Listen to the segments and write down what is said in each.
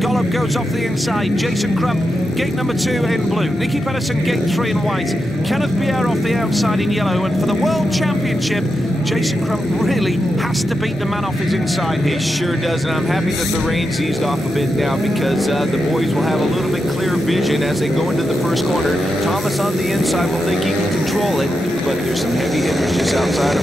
Gollob goes off the inside. Jason Crump, gate number two in blue. Nicki Pedersen, gate three in white. Kenneth Bjerre off the outside in yellow. And for the World Championship, Jason Crump really has to beat the man off his inside He sure does, and I'm happy that the rain's eased off a bit now because uh, the boys will have a little bit clearer vision as they go into the first corner. Thomas on the inside will think he can control it, but there's some heavy hitters just outside of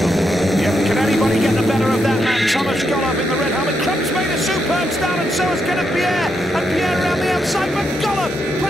him. Yeah, can anybody get the better of that man? Thomas Gollob in the red helmet. Crump's made a superb start, and so has Kenneth Bjerre around the outside, but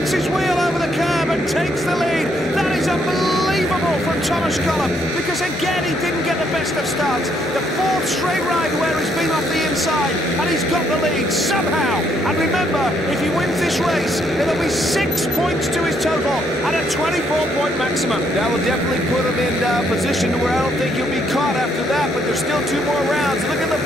Puts his wheel over the curb and takes the lead. That is unbelievable from Thomas Gollob because again he didn't get the best of starts. The fourth straight ride where he's been off the inside and he's got the lead somehow. And remember, if he wins this race, it'll be six points to his total and a 24-point maximum. That will definitely put him in uh, position where I don't think he'll be caught after that, but there's still two more rounds. Look at the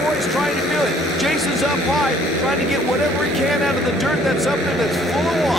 boys trying to do it. Jason's up high, trying to get whatever he can out of the dirt that's up there that's full of water.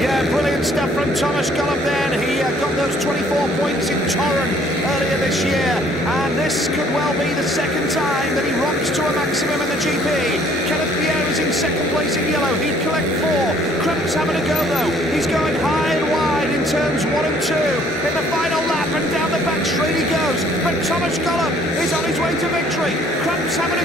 Yeah, brilliant stuff from Thomas Gollob then. He uh, got those 24 points in Torrent earlier this year, and this could well be the second time that he romps to a maximum in the GP. Kenneth Bjerre is in second place in yellow. He'd collect four. Crump's having a go though. He's going high and wide in turns one and two. In the final lap and down the back straight he goes. But Thomas Gollob is on his way to victory. Crump's having a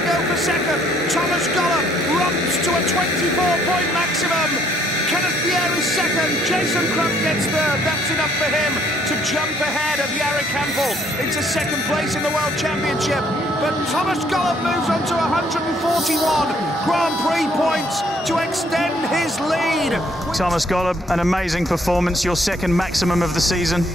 go for second. Thomas Gollob romps to a 24-point maximum. Kenneth Bjerre is second. Jason Crump gets third. That's enough for him to jump ahead of Jarek Hampel into second place in the World Championship. But Thomas Gollob moves on to 141 Grand Prix points to extend his lead. Thomas Gollob, an amazing performance, your second maximum of the season.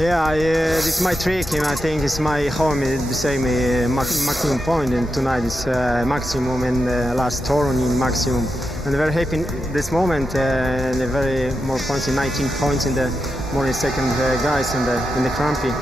Yeah, uh, it's my trick, and I think it's my home. It's the same uh, maximum point, and tonight is uh, maximum, and uh, last turn in maximum. And very happy in this moment, uh, and very more points in 19 points in the more in second uh, guys in the in the crampy.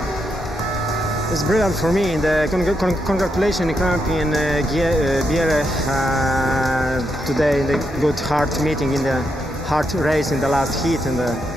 It's brilliant for me. And uh, con con congratulations, Crampy and uh, Bjerre, uh, today in the good hard meeting in the hard race in the last heat and. the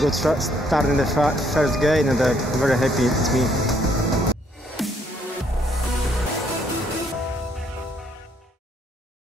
good start in the first gate and I'm very happy it's me.